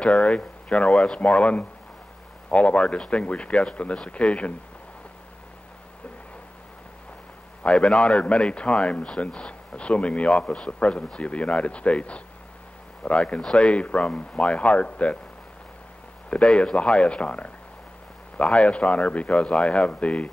Secretary, General Westmoreland, all of our distinguished guests on this occasion, I have been honored many times since assuming the office of Presidency of the United States, but I can say from my heart that today is the highest honor. The highest honor because I have the,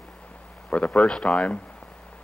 for the first time,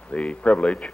the privilege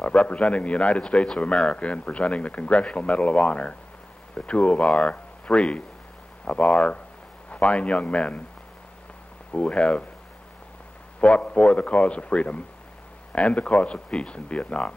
of representing the United States of America and presenting the Congressional Medal of Honor to two of our, three of our fine young men who have fought for the cause of freedom and the cause of peace in Vietnam.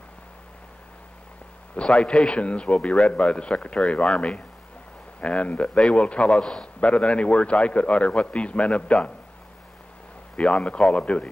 The citations will be read by the Secretary of Army, and they will tell us better than any words I could utter what these men have done beyond the call of duty.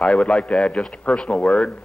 I would like to add just a personal word,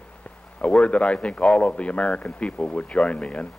a word that I think all of the American people would join me in.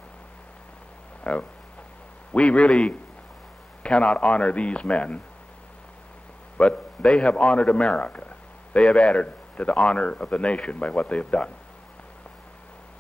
Uh, we really cannot honor these men, but they have honored America. They have added to the honor of the nation by what they have done.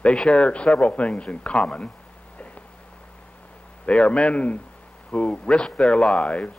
They share several things in common. They are men who risk their lives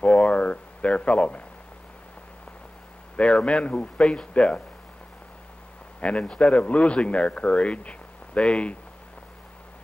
for their fellow men. They are men who face death, and instead of losing their courage, they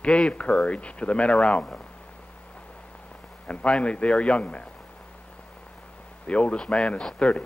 gave courage to the men around them. And finally, they are young men. The oldest man is 30.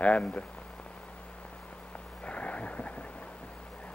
And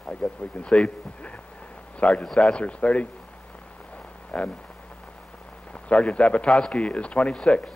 I guess we can say Sergeant Sasser is 30. And Sergeant Zabitosky is 26.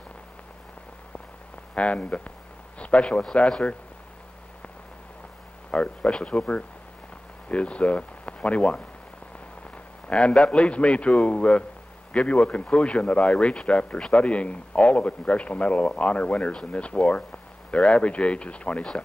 And Specialist Sasser, or Specialist Hooper, is uh, 21. And that leads me to uh, give you a conclusion that I reached after studying all of the Congressional Medal of Honor winners in this war. Their average age is 27,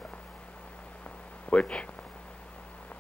which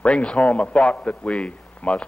brings home a thought that we must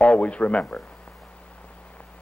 always remember.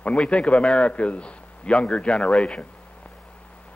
When we think of America's younger generation,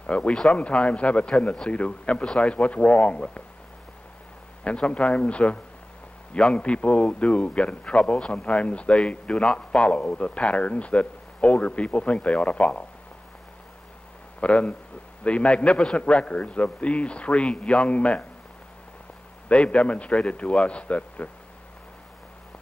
uh, we sometimes have a tendency to emphasize what's wrong with them. And sometimes uh, young people do get in trouble. Sometimes they do not follow the patterns that older people think they ought to follow. But in the magnificent records of these three young men, they've demonstrated to us that uh,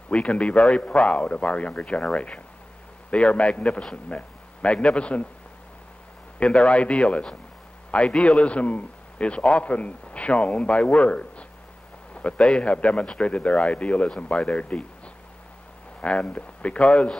we can be very proud of our younger generation. They are magnificent men, magnificent in their idealism. Idealism is often shown by words, but they have demonstrated their idealism by their deeds. And because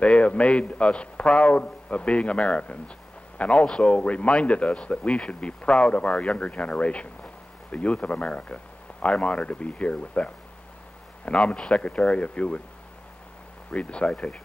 they have made us proud of being Americans and also reminded us that we should be proud of our younger generation, the youth of America, I'm honored to be here with them. And Mr. Secretary, if you would read the citation.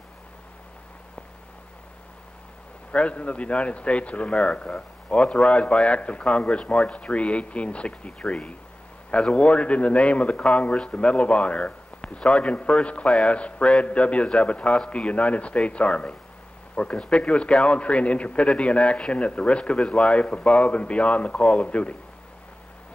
President of the United States of America, authorized by Act of Congress March 3, 1863, has awarded in the name of the Congress the Medal of Honor to Sergeant First Class Fred W. Zabitosky, United States Army, for conspicuous gallantry and intrepidity in action at the risk of his life above and beyond the call of duty.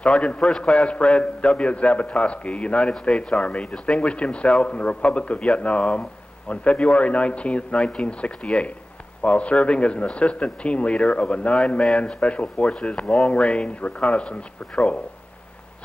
Sergeant First Class Fred W. Zabitosky, United States Army, distinguished himself in the Republic of Vietnam on February 19, 1968, while serving as an assistant team leader of a nine-man Special Forces long-range reconnaissance patrol.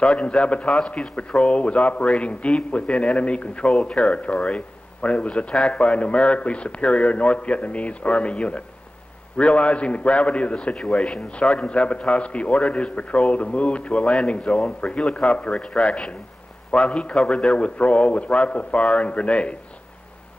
Sergeant Zabitosky's patrol was operating deep within enemy-controlled territory when it was attacked by a numerically superior North Vietnamese Army unit. Realizing the gravity of the situation, Sergeant Zabitosky ordered his patrol to move to a landing zone for helicopter extraction while he covered their withdrawal with rifle fire and grenades.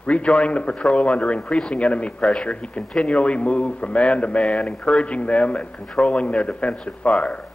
Rejoining the patrol under increasing enemy pressure, he continually moved from man to man, encouraging them and controlling their defensive fire.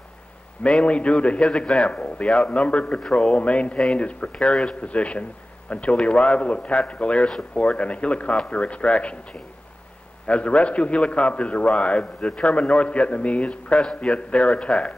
Mainly due to his example, the outnumbered patrol maintained its precarious position until the arrival of tactical air support and a helicopter extraction team. As the rescue helicopters arrived, the determined North Vietnamese pressed the, their attack.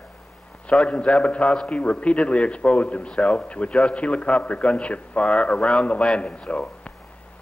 Sergeant Zabitosky repeatedly exposed himself to adjust helicopter gunship fire around the landing zone.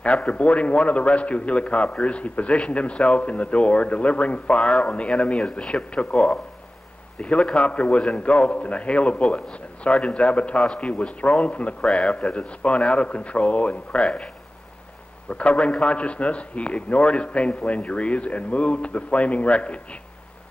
After boarding one of the rescue helicopters, he positioned himself in the door, delivering fire on the enemy as the ship took off. The helicopter was engulfed in a hail of bullets, and Sergeant Zabitosky was thrown from the craft as it spun out of control and crashed. Recovering consciousness, he ignored his painful injuries and moved to the flaming wreckage.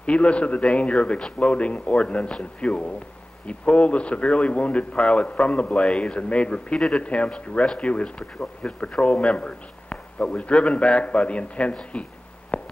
Heedless of the danger of exploding ordnance and fuel, he pulled the severely wounded pilot from the blaze and made repeated attempts to rescue his, patro- his patrol members, but was driven back by the intense heat.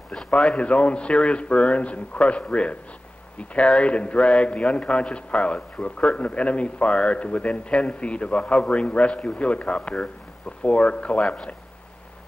Despite his own serious burns and crushed ribs, he carried and dragged the unconscious pilot through a curtain of enemy fire to within 10 feet of a hovering rescue helicopter before collapsing.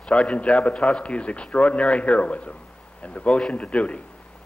Sergeant Zabitosky's extraordinary heroism and devotion to duty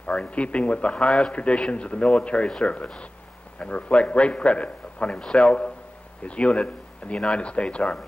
are in keeping with the highest traditions of the military service and reflect great credit upon himself, his unit, and the United States Army.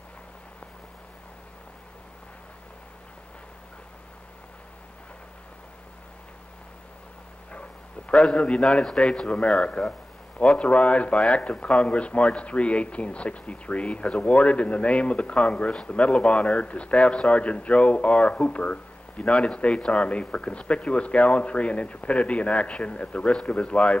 President of the United States of America, authorized by Act of Congress March 3, 1863, has awarded in the name of the Congress the Medal of Honor to Staff Sergeant Joe R. Hooper, United States Army, for conspicuous gallantry and intrepidity in action at the risk of his life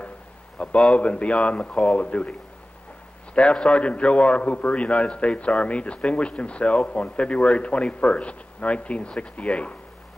above and beyond the call of duty. Staff Sergeant Joe R. Hooper, United States Army, distinguished himself on February 21, 1968,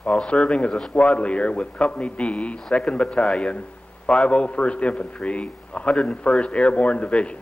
while serving as a squad leader with Company D, 2nd Battalion, 501st Infantry, 101st Airborne Division,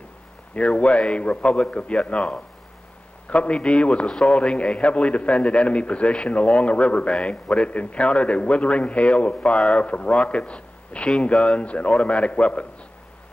near Hue, Republic of Vietnam. Company D was assaulting a heavily defended enemy position along a riverbank when it encountered a withering hail of fire from rockets, machine guns, and automatic weapons.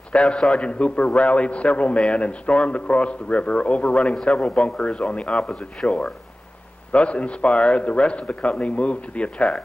Staff Sergeant Hooper rallied several men and stormed across the river, overrunning several bunkers on the opposite shore. Thus inspired, the rest of the company moved to the attack.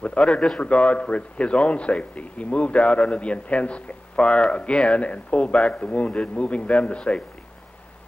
With utter disregard for his own safety, he moved out under the intense fire again and pulled back the wounded, moving them to safety.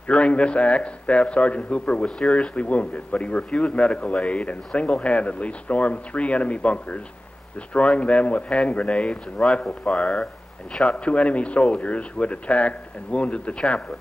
During this act, Staff Sergeant Hooper was seriously wounded, but he refused medical aid and single handedly stormed three enemy bunkers, destroying them with hand grenades and rifle fire, and shot two enemy soldiers who had attacked and wounded the chaplain.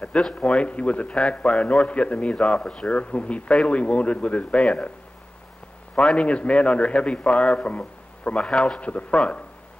At this point, he was attacked by a North Vietnamese officer whom he fatally wounded with his bayonet. Finding his men under heavy fire from, from a house to the front,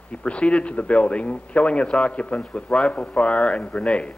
he proceeded to the building, killing its occupants with rifle fire and grenades.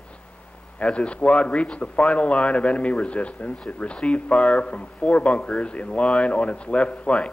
As his squad reached the final line of enemy resistance, it received fire from four bunkers in line on its left flank.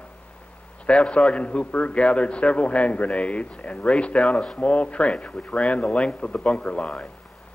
Staff Sergeant Hooper gathered several hand grenades and raced down a small trench which ran the length of the bunker line,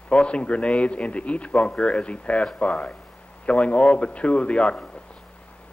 tossing grenades into each bunker as he passed by, killing all but two of the occupants.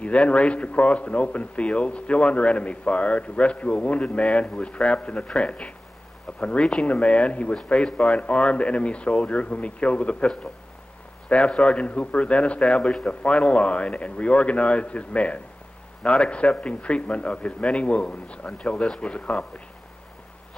He then raced across an open field, still under enemy fire, to rescue a wounded man who was trapped in a trench. Upon reaching the man, he was faced by an armed enemy soldier whom he killed with a pistol. Staff Sergeant Hooper then established a final line and reorganized his men, not accepting treatment of his many wounds until this was accomplished.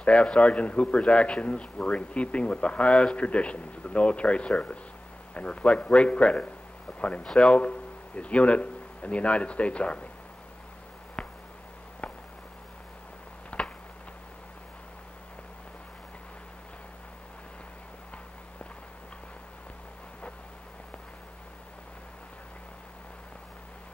Staff Sergeant Hooper's actions were in keeping with the highest traditions of the military service and reflect great credit upon himself, his unit, and the United States Army.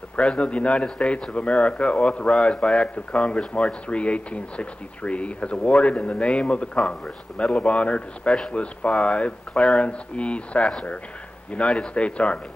The President of the United States of America, authorized by Act of Congress March 3, 1863, has awarded in the name of the Congress the Medal of Honor to Specialist 5 Clarence E. Sasser, United States Army,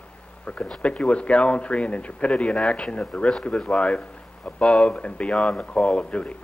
for conspicuous gallantry and intrepidity in action at the risk of his life above and beyond the call of duty.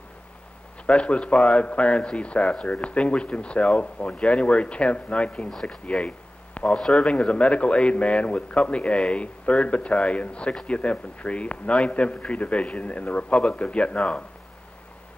Specialist 5 Clarence E. Sasser distinguished himself on January 10, 1968, while serving as a medical aid man with Company A, 3rd Battalion, 60th Infantry, 9th Infantry Division in the Republic of Vietnam.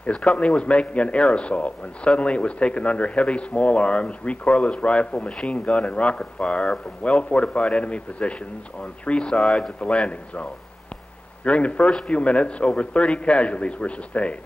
His company was making an air assault when suddenly it was taken under heavy small arms, recoilless rifle, machine gun, and rocket fire from well fortified enemy positions on three sides of the landing zone. During the first few minutes, over 30 casualties were sustained.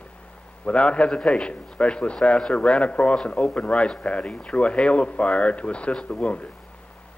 Without hesitation, Specialist Sasser ran across an open rice paddy through a hail of fire to assist the wounded.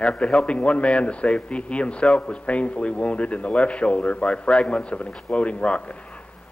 After helping one man to safety, he himself was painfully wounded in the left shoulder by fragments of an exploding rocket.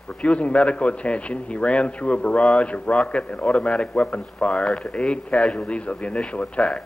Refusing medical attention, he ran through a barrage of rocket and automatic weapons fire to aid casualties of the initial attack,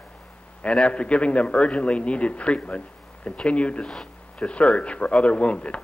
and after giving them urgently needed treatment, continued to, to search for other wounded.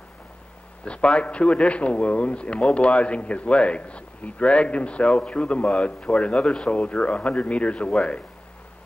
Despite two additional wounds immobilizing his legs, he dragged himself through the mud toward another soldier a hundred meters away.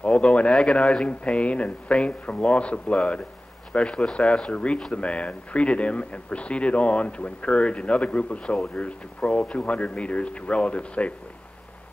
Although in agonizing pain and faint from loss of blood, Specialist Sasser reached the man, treated him, and proceeded on to encourage another group of soldiers to crawl 200 meters to relative safety.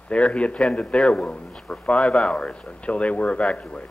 There he attended their wounds for five hours until they were evacuated.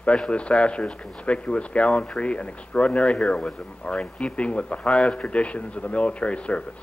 Specialist Sasser's conspicuous gallantry and extraordinary heroism are in keeping with the highest traditions of the military service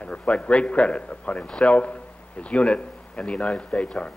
and reflect great credit upon himself, his unit, and the United States Army.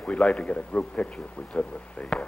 Think we'd like to get a group picture if we could with the. Uh...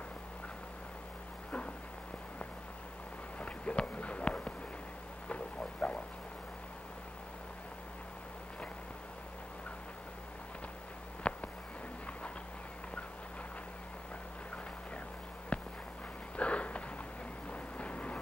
A little, more?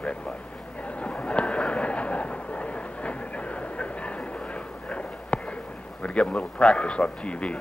Red light. We're going to give them a little practice on TV.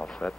All set.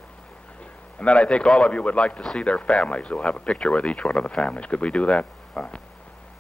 Then I think all of you would like to see their families. We'll have a picture with each one of the families. Could we do that? Fine.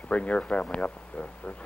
You bring your family up uh, first?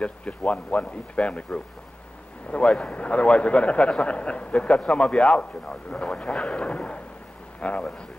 Just, just one, one, each family group. Otherwise, otherwise they're going to cut some. They cut some of you out. You know. You're going to watch out. Now let's see.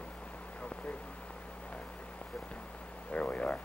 There we are.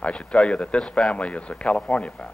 I should tell you that this family is a California family,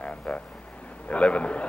and uh, they live in.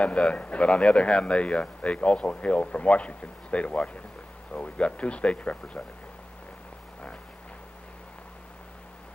and uh, but on the other hand, they uh, they also hail from Washington, the state of Washington. So we've got two states represented here.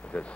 Because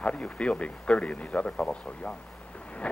how do you feel being 30 and these other fellows so young? All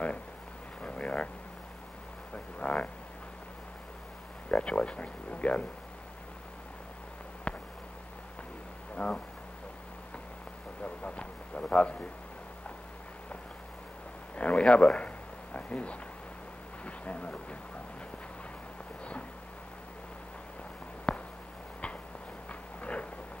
right. There we are. Thank you. All right. Congratulations again. No. Zabitosky. And we have a. Uh, he's. You stand right over here.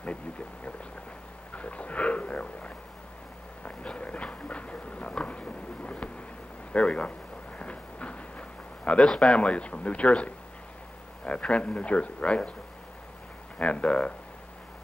Maybe you get the other side. There we are. Now you stand. There we go. Now this family is from New Jersey, uh, Trenton, New Jersey, right? Yes, sir. And uh,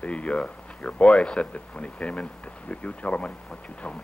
the uh, your boy said that when he came in, you, you tell him what, what you told me.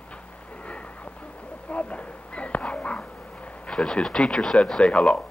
Says his teacher said, "Say hello."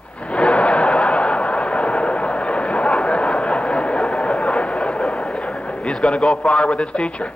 He's going to go far with his teacher.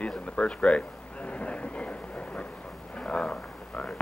He's in the first grade. Oh, right.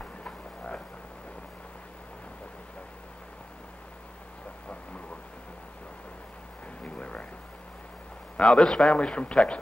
Now, this family's from Texas,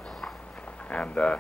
and uh,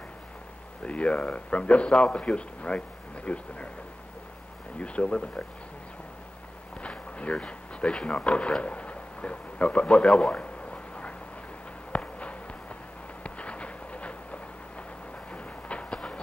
the uh, from just south of Houston, right in the Houston area. And you still live in Texas. And you're stationed out Fort Bragg. Oh, Bo- Bo- Belvoir.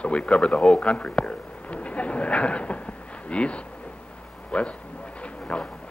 So we've covered the whole country here. East, west, California.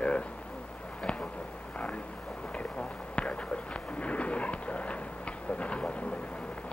Yes. Okay.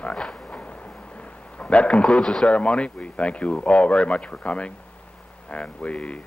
All right. That concludes the ceremony. We thank you all very much for coming, and we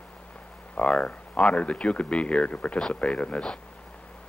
are honored that you could be here to participate in this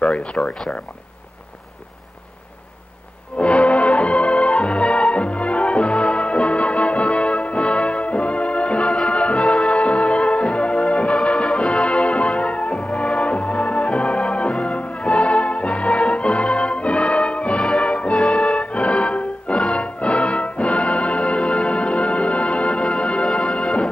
very historic ceremony.